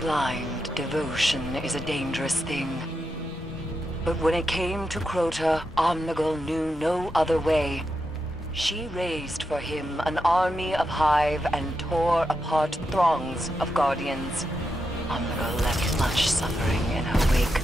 Blind devotion is a dangerous thing. But when it came to Crota, Omnigul knew no other way. She raised for him an army of Hive and tore apart throngs of Guardians. Omnigul left much suffering in her wake.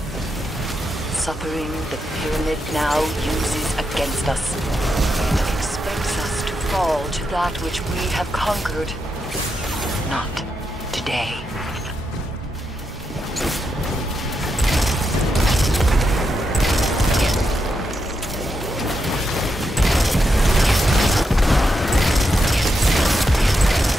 Suffering the Pyramid now uses against us. It expects us to fall to that which we have conquered. Not today.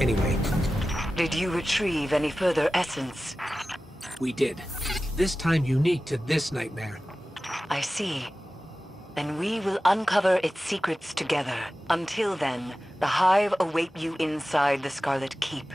Anyway. Did you retrieve any further essence? We did. This time unique to this nightmare. I see. Then we will uncover its secrets together. Until then, the Hive await you inside the Scarlet Keep.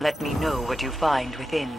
Let me know what you find within.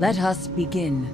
Let us begin.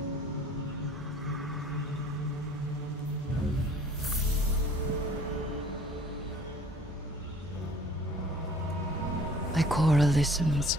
Ikora listens.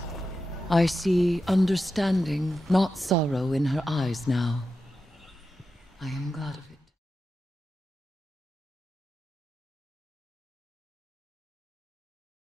I see understanding, not sorrow in her eyes now. I am glad of it.